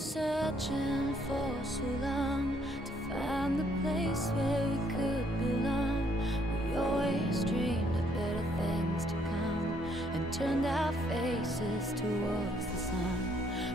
searching for so long to find the place where we could belong. We always dreamed of better things to come and turned our faces towards the sun.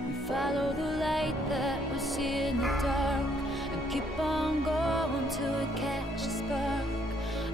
We follow the light that we see in the dark and keep on going till we catch a spark.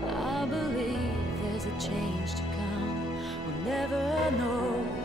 I believe there's a change to come. We'll never know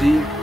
always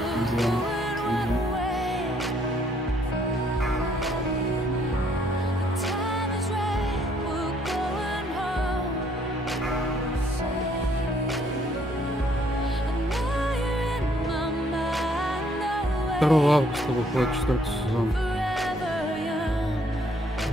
2 августа выходит четвертый сезон.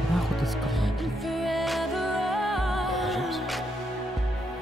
Нахуй ты сказал?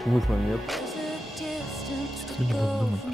Смысла нет. To не буду думать,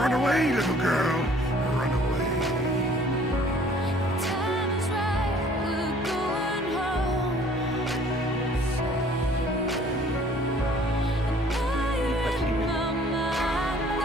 Run away, little girl. Run away. Time is right, we're going home.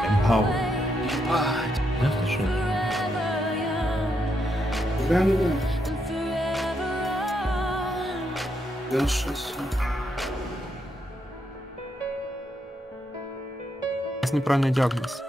Empower. Ебать. Да, слушай, Да, ну да. 96. Это неправильный диагноз.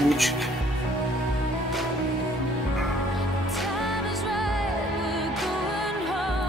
Лучик.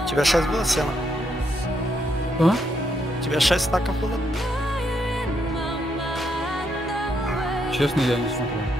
У тебя 6 было сена? А? У тебя 6 стаков было? Честно, я не смотрел.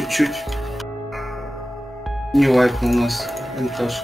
Чуть-чуть. Не вайпнул нас. Энтош.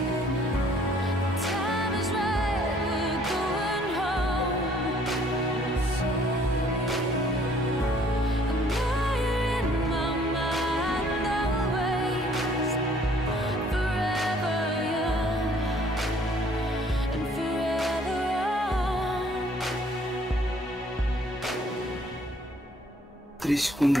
triste quando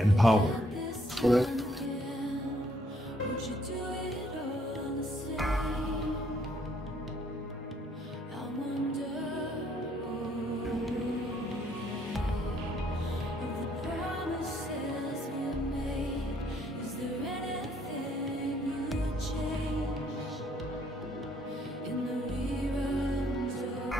empower.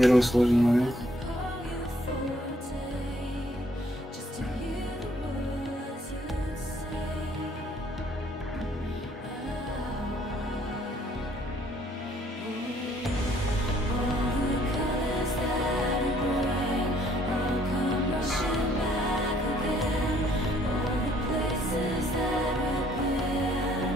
Первый сложный момент.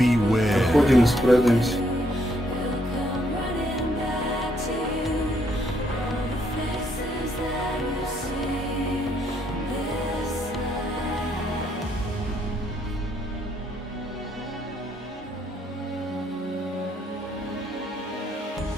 Beware. Ходим и спредаемся.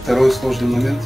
Второй сложный момент.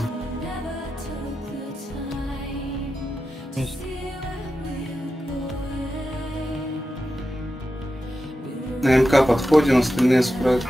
На МК подходим, остальные. Дерево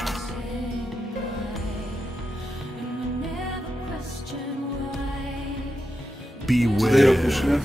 Beware.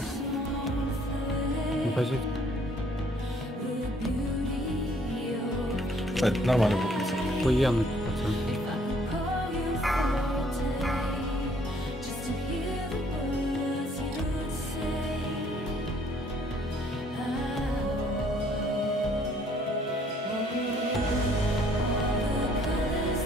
Это нормально будет. Охуенный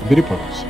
gripados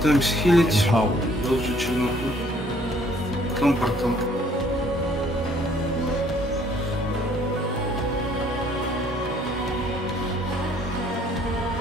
Готовимся хилить. Должен черноту. Потом портал.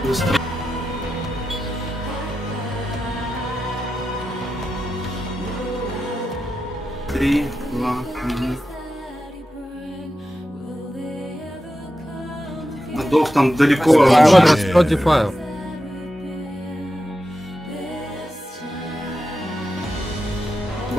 Быстро. Три, два, один. Адов там далеко. Вот, раскрой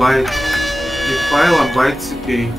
Байт. И файла байт цепей.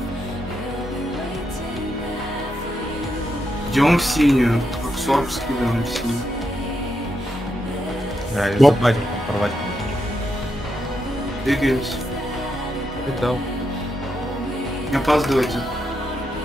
Идем в синюю. Аксорб скидываем в синюю. Да, и Оп. порвать. Двигаемся. Ты дал. Не опаздывайте.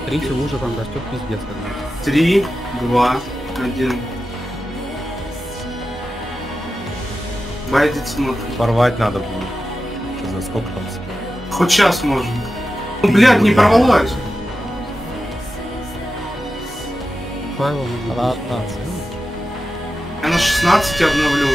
Третий лужа там растет пиздец. когда. Три, два, один. Байдить смотрим. Порвать надо будет. За сколько там? Хоть сейчас можно. Ну, блядь, не порвалась. Файл нужно. Я на 16 обновлю.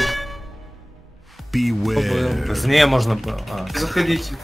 Beware. Позднее можно было. А, Заходите.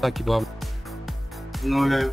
Так и главное. Обновляю.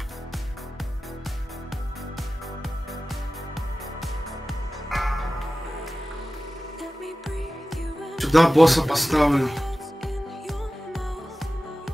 Сюда босса поставлю.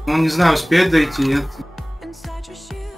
Ну, не знаю, успеет дойти, нет.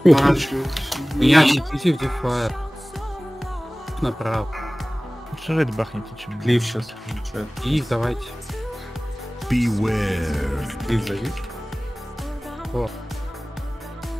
Поворачиваю. Меня идите в дефайл. Направо. Жрать бахните чем клиф сейчас. И давайте. Beware. Клиф завис?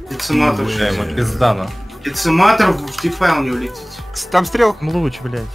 Дециматор. Бля, ему пизда на. Дециматор в дефайл не улетит. Там стрел. Млуч, блядь.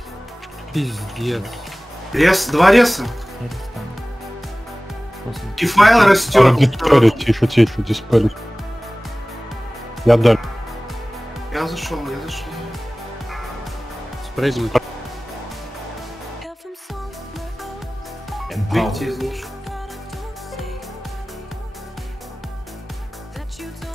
Пиздец. Рес, два реса. Я Дефайл Надо растет. диспелить, тише, тише, диспелить. Я дальше. Я зашел, я зашел. Спрыгнуть. Выйти из лучше.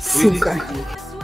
Сука.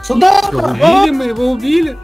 Всё, убили мы его, убили.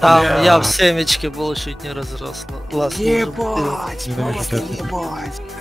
Там Бля. я в семечке был, чуть не разросла. Не знаю, что это.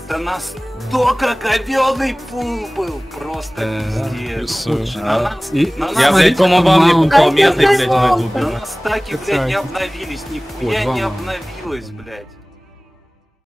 Это настолько говёный пул был, просто Э, пиздец. На Я, нас, блядь, вам не медный, блядь, на таки, блядь, не обновились, нихуя не обновилось, блядь.